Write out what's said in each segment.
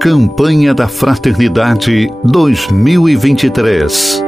Campanha da Fraternidade 2023.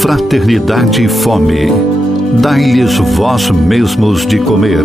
Fraternidade e Fome. Dai-lhes vós mesmos de comer.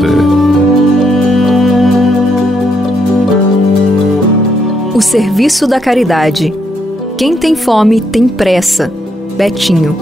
O serviço da caridade. Quem tem fome tem pressa. Betinho.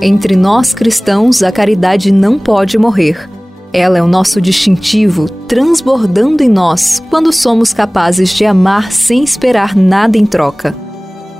Entre nós cristãos, a caridade não pode morrer. Ela é o nosso distintivo, transbordando em nós quando somos capazes de amar sem esperar nada em troca.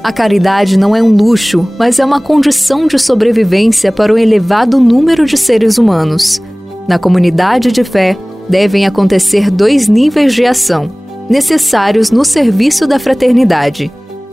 A caridade não é um luxo, mas é uma condição de sobrevivência para um elevado número de seres humanos. Na comunidade de fé, devem acontecer dois níveis de ação, necessários no serviço da fraternidade: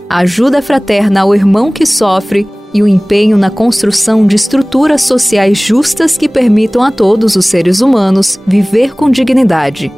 a ajuda fraterna ao irmão que sofre e o empenho na construção de estruturas sociais justas que permitam a todos os seres humanos viver com dignidade.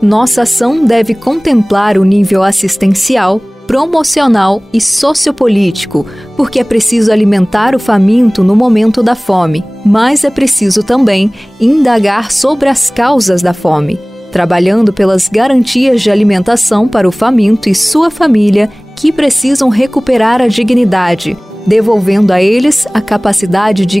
Nossa ação deve contemplar o nível assistencial, promocional e sociopolítico, porque é preciso alimentar o faminto no momento da fome, mas é preciso também indagar sobre as causas da fome, trabalhando pelas garantias de alimentação para o faminto e sua família que precisam recuperar a dignidade devolvendo a eles a capacidade de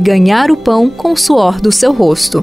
ganhar o pão com o suor do seu rosto.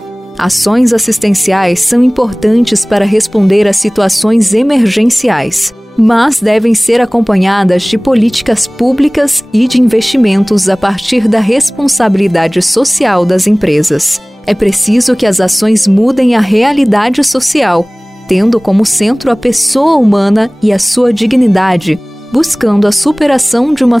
Ações assistenciais são importantes para responder a situações emergenciais, mas devem ser acompanhadas de políticas públicas e de investimentos a partir da responsabilidade social das empresas. É preciso que as ações mudem a realidade social, tendo como centro a pessoa humana e a sua dignidade buscando a superação de uma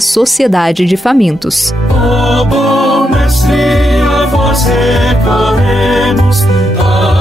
sociedade de famintos. Oh, bom mestre, a vós recorremos,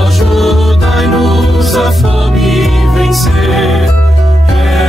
ajudai-nos a fome vencer.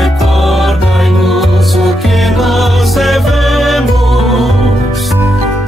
Recordai-nos o que nós devemos,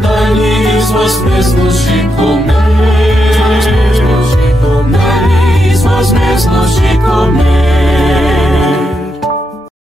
dai-lhes vós mesmos de comer, dai-lhes vós mesmos de comer.